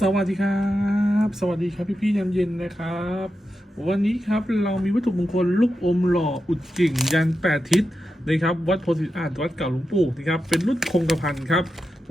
สวัสดีครับ สวัสดีครับพี่พี่ยามเย็นนะครับ วันนี้ครับเรามีวัตถุมงคลลูกอมหล่ออุดกิ่งยันแปดทิศนะครับวัดโพธิอาจวัดเก่าหลวงปู่นะครับเป็นรุ่นคงกระพันครับ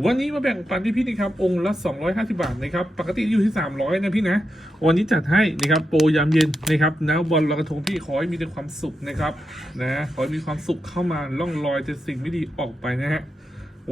วันนี้มาแบ่งปันที่พี่นะครับองค์ละ 250 บาทนะครับปกติอยู่ที่ 300 นะพี่นะ วันนี้จัดให้นะครับโปรยามเย็นนะครับนะวันลอยกระทงพี่ขอให้มีแต่ความสุขนะครับนะขอให้มีความสุขเข้ามาล่องลอยแต่สิ่งไม่ดีออกไปนะฮะ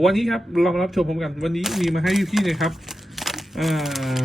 วันนี้ครับเรามารับชมพร้อมกันวันนี้มีมาให้พี่ๆนะครับ อ่า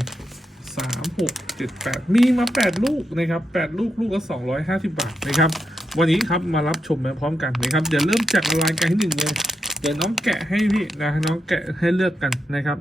สามหกเจ็ดแปดมีมาแปดลูกนะครับแปดลูกลูกละสองร้อยห้าสิบาทนะครับ วันนี้ครับมารับชมไปพร้อมกันนะครับ เดี๋ยวเริ่มจากรายการที่หนึ่งเลยเดี๋ยวน้องแกะให้พี่นะน้องแกะให้เลือกกันนะครับ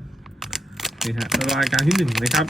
นี่ฮะรายการที่หนึ่งนะครับ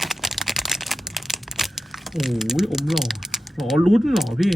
โอ้ยอมหล่อหล่อลุ้นหล่อพี่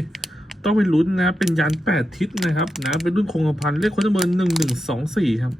ต้องไปลุ้นนะ เป็นยันแปดทิศนะครับนะเป็นรุ่นคงกระพันเลขคนจำเบอร์หนึ่งหนึ่งสองสี่ครับ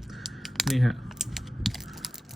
นี่ฮะ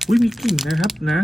อุ้ยมีกลิ่นนะครับนะ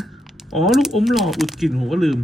อ๋อ ลูกอมหล่ออุดกลิ่นผมก็ลืม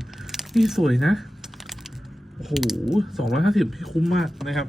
นี่สวยนะ โอ้โหสองร้อยห้าสิบพี่คุ้มมากนะครับ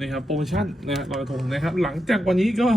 นะครับโปรโมชั่นนะฮะลอยกระทงนะครับ หลังจากวันนี้ก็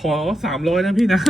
ขอสามร้อยนะพี่นะ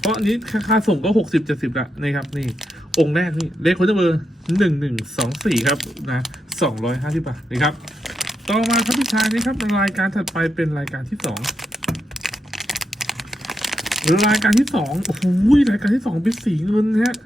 เพราะอันนี้ค่าส่งก็หกสิบเจ็ดสิบละนะครับ นี่ องค์แรกนี่เลขคนเบอร์หนึ่งหนึ่งสองสี่ครับนะสองร้อยห้าสิบบาทนะครับ ต่อมาครับพี่ชายนี่ครับรายการถัดไปเป็นรายการที่สอง รายการที่สองโอ้โหรายการที่สองเป็นสีเงินนะฮะ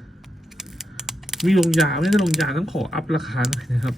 มีลงยาไม่ได้ลงยาต้องขออัพราคาหน่อยนะครับ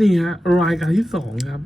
นี่ฮะรายการที่สองครับ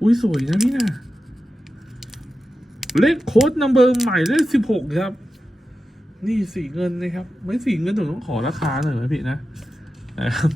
อุ้ยสวยนะพี่นะเลขโค้ดนัมเบอร์ใหม่เลขสิบหกครับ นี่สีเงินนะครับ ไม่สีเงินผมต้องขอราคาหน่อยนะพี่นะนะครับ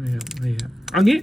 นี่ครับนี่ครับเอางี้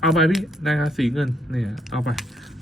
เอาไปพี่นะครับสีเงินเนี่ยเอาไป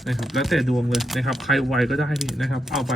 นะครับแล้วแต่ดวงเลยนะครับใครไวก็ได้พี่นะครับเอาไป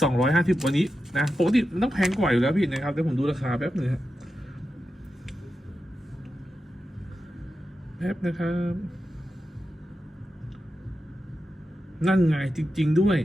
สองร้อยห้าสิบวันนี้นะปกติมันต้องแพงกว่าอยู่แล้วพี่นะครับเดี๋ยวผมดูราคาแป๊บหนึ่งครับแป๊บนะครับ นั่นไงจริง ๆ ด้วย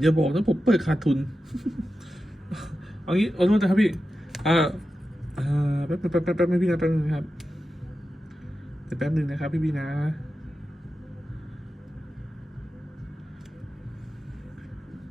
อย่าบอกนะผมเปิดขาดทุน เอางี้ขอโทษนะครับพี่ อ่ออ่าแป๊บแป๊บแป๊บแป๊บแป๊บพี่นะแป๊บนึงครับ แต่แป๊บหนึ่งนะครับพี่พี่นะ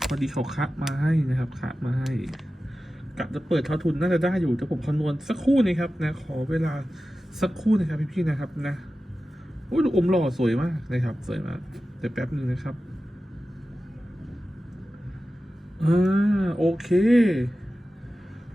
พอดีเขาคัดมาให้นะครับคัดมาให้กะจะเปิดเท่าทุนน่าจะได้อยู่แต่ผมคำนวณสักครู่นะครับนะ ขอเวลาสักครู่นะครับพี่พี่นะครับนะโอ้ยดูอมหล่อสวยมากนะครับ สวยมากแต่แป๊บหนึ่งนะครับอ่าโอเค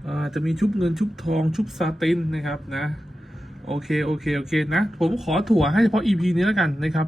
อ่าจะมีชุบเงินชุบทองชุบซาตินนะครับนะ โอเค โอเค โอเค นะ ผมขอถั่วให้เฉพาะ EP นี้แล้วกันนะครับ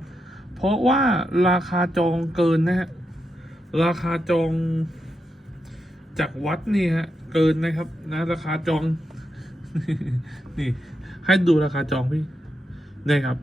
เพราะว่าราคาจองเกินนะฮะ ราคาจองจากวัดนี่ฮะ เกินนะครับ นะ ราคาจอง นี่ ให้ดูราคาจองพี่นะครับ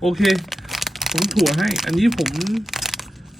โอเค ผมถั่วให้ อันนี้ผม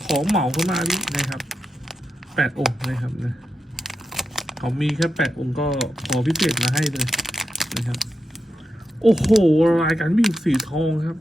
ขอเหมาเข้ามาพี่นะครับ แปดองค์นะครับนะเขามีแค่แปดองค์ก็ขอพิเศษมาให้เลยนะครับ โอ้โห รายการวิ่งสีทองครับ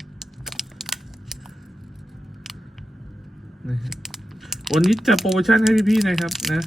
วันนี้จะโปรโมชั่นให้พี่ๆนะครับนะ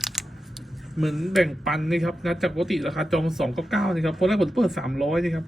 เหมือนแบ่งปันนะครับนะจากปกติราคาจองสองเก้าเก้านะครับเพราะแรกผมเปิดสามร้อยนะครับ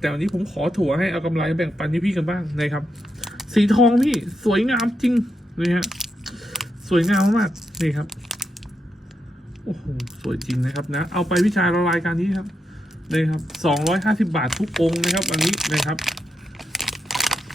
แต่วันนี้ผมขอถั่วให้เอากำไรแบ่งปันพี่กันบ้างนะครับ สีทองพี่สวยงามจริงนี่ฮะ สวยงามมากนี่ครับ โอ้โห สวยจริงนะครับนะ เอาไปวิชาละรายการนี้ครับ เลยครับสองร้อยห้าสิบาททุกองนะครับ อันนี้นะครับ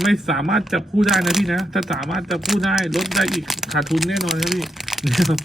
ไม่สามารถจับคู่ได้นะพี่นะ ถ้าสามารถจับคู่ได้ลดได้อีกขาดทุนแน่นอนครับพี่นะครับ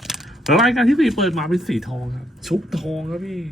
รายการที่สี่เปิดมาเป็นสีทองครับ ชุบทองครับพี่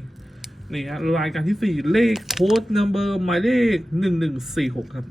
นี่ฮะรายการที่สี่เลขโค้ดนัมเบอร์หมายเลขหนึ่งหนึ่งสี่หกครับ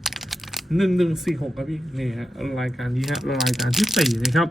หนึ่งหนึ่งสี่หกครับพี่นี่ฮะรายการนี้ฮะรายการที่สี่นะครับ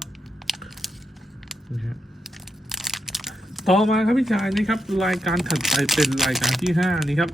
นี่ฮะ ต่อมาครับพี่ชายนี่ครับ รายการถัดไปเป็นรายการที่ห้านี่ครับ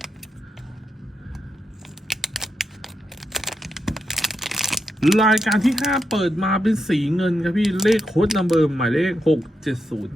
รายการที่ห้าเปิดมาเป็นสีเงินครับพี่เลขโค้ดนัมเบอร์หมายเลขหกเจ็ดศูนย์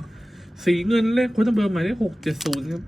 สีเงินเลขโค้ดนัมเบอร์หมายเลขหกเจ็ดศูนย์ครับ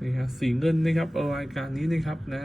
นี่ครับสีเงินนะครับรายการนี้นะครับนะ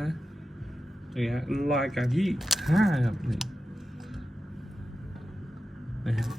นี่ฮะรายการที่ห้าครับนี่นะครับ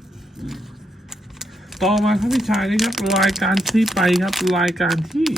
ต่อมาครับพี่ชายนะครับ รายการที่ไปครับ รายการที่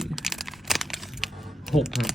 หกครับ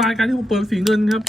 รายการที่ผมเปิดสีเงินครับ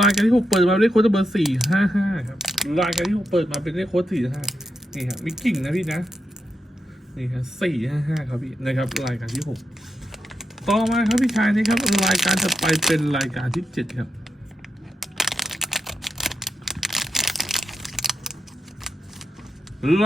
รายการที่หกเปิดมาเป็นเลขโค้ดเบอร์สี่ห้าห้าครับ รายการที่หกเปิดมาเป็นเลขโค้ดสี่ห้านี่ครับมีกิ่งนะพี่นะ นี่ครับสี่ห้าห้าครับพี่นะครับ รายการที่หกต่อมาครับพี่ชายนี่ครับ รายการจะไปเป็นรายการที่เจ็ดครับ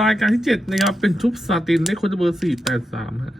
รายการที่เจ็ดนะครับ เป็นชุบซาตินเลขโค้ดเบอร์สี่แปดสามฮะ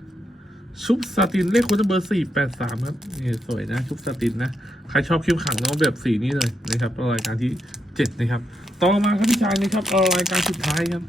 ชุบซาตินเลขโค้ดเบอร์สี่แปดสามครับนี่สวยนะ ชุบซาตินนะ ใครชอบคิ้วขังน้องแบบสีนี้เลยนะครับรายการที่เจ็ดนะครับ ต่อมาครับพี่ชายนะครับรายการสุดท้ายครับ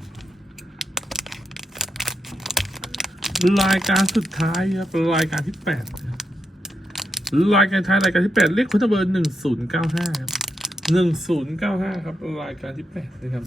รายการสุดท้ายครับรายการที่แปดรายการท้ายรายการที่แปดเลขค้ดเบอร์หนึ่งศูนย์เก้าห้าครับหนึ่งศูนย์เก้าห้าครับรายการที่แปดนะครับ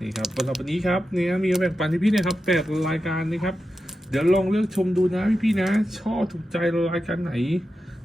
นี่ครับสำหรับวันนี้ครับเนี่ยมีแบ่งปันที่พี่นะครับแปดรายการนะครับ เดี๋ยวลองเลือกชมดูนะพี่ๆนะ ชอบถูกใจรายการไหน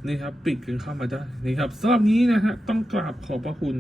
นี่ครับปิดกันเข้ามาได้นี่ครับสำหรับนี้นะฮะต้องกราบขอบพระคุณ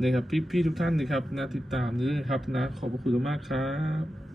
นะครับพี่ๆทุกท่านนะครับนะติดตามนี้นะครับนะขอบพระคุณมากครับ